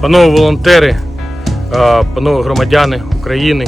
Панове волонтери, панове громадяни України,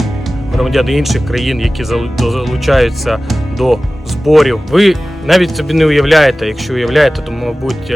громадяни інших країн, які залучаються до зборів. Ви навіть собі не уявляєте, якщо уявляєте, то мабуть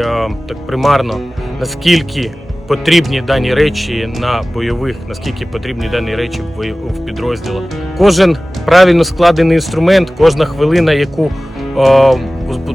так примарно, наскільки потрібні дані речі на бойових, наскільки потрібні дані речі в підрозділах. Кожен правильно складений інструмент, кожна хвилина, яку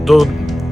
до-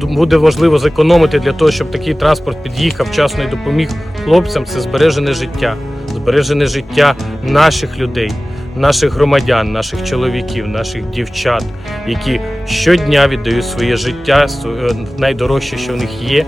буде важливо зекономити для того, щоб такий транспорт під'їхав вчасно і допоміг хлопцям, це збережене життя, збережене життя наших людей, наших громадян, наших чоловіків, наших дівчат, які щодня віддають своє життя, е, найдорожче, що в них є,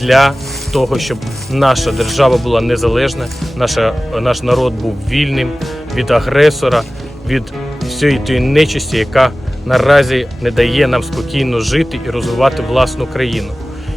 для того, щоб наша держава була незалежна, наша, наш народ був вільним від агресора, від всієї тієї нечисті, яка наразі не дає нам спокійно жити і розвивати власну країну.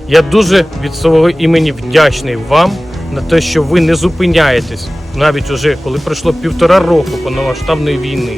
Я дуже від свого імені вдячний вам на те, що ви не зупиняєтесь, навіть уже коли пройшло півтора року повномасштабної війни.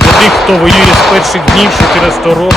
Для тих, хто воює з перших днів 14 року,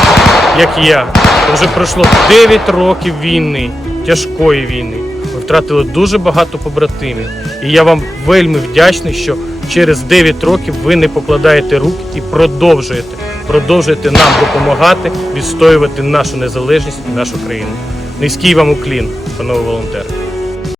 як я, то вже пройшло 9 років війни, тяжкої війни. Ви втратили дуже багато побратимів. І я вам вельми вдячний, що через 9 років ви не покладаєте рук і продовжуєте. Продовжуєте нам допомагати відстоювати нашу незалежність і нашу країну. Низький вам уклін, панове волонтери.